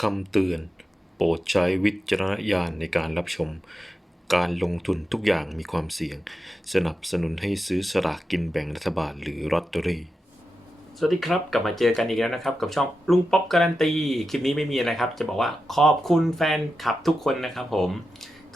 คำเตือน โปรดใช้วิจารณญาณในการรับชม การลงทุนทุกอย่างมีความเสี่ยง สนับสนุนให้ซื้อสลากกินแบ่งรัฐบาลหรือลอตเตอรี่ สวัสดีครับ กลับมาเจอกันอีกแล้วนะครับ กับช่องลุงป๊อปการันตี คลิปนี้ไม่มีอะไรครับ จะบอกว่าขอบคุณแฟนคลับทุกคนนะครับผม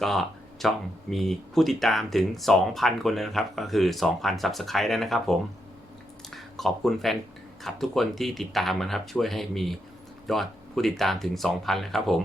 ก็ช่องมีผู้ติดตามถึง 2,000 คนแล้วนะครับ ก็คือ 2,000 Subscribe แล้วนะครับผม ขอบคุณแฟนคลับทุกคนที่ติดตามนะครับ ช่วยให้มียอด ผู้ติดตามถึง 2,000 นะครับผม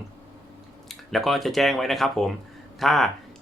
แล้วก็จะแจ้งไว้นะครับผม ถ้า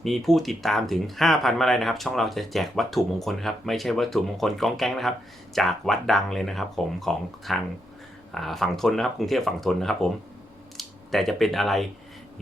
มีผู้ติดตามถึง 5,000เมื่อไรนะครับ ช่องเราจะแจกวัตถุมงคลครับ ไม่ใช่วัตถุมงคลก้องแก๊งนะครับ จากวัดดังเลยนะครับ ผมของทางฝั่งทนนะครับ กรุงเทพฝั่งทนนะครับผม แต่จะเป็นอะไร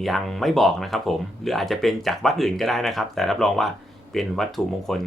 ยังไม่บอกนะครับผม หรืออาจจะเป็นจากวัดอื่นก็ได้นะครับ แต่รับรองว่าเป็นวัตถุมงคล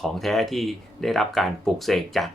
ของแท้ที่ได้รับการปลูกเสกจาก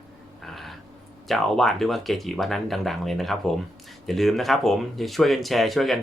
จ้าอาวาสหรือว่าเกจิวัดนั้นดัง ๆ เลยนะครับผมอย่าลืมนะครับผมจะช่วยกันแชร์ช่วยกัน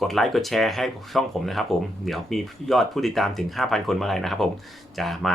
กดไลค์กดแชร์ให้ช่องผมนะครับผมเดี๋ยวมียอดผู้ติดตามถึง 5,000 คนเมื่อไหร่นะครับผมจะมา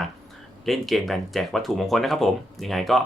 เล่นเกมกันแจกวัตถุมงคลนะครับผมยังไงก็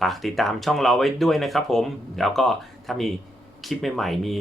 ฝากติดตามช่องเราไว้ด้วยนะครับผมแล้วก็ถ้ามีคลิปใหม่ๆมี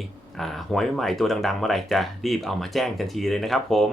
หวยใหม่ๆตัวดังๆเมื่อไหร่จะรีบเอามาแจ้งทันทีเลยนะครับผม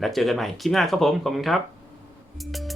แล้วเจอกันใหม่คลิปหน้าครับผมขอบคุณครับ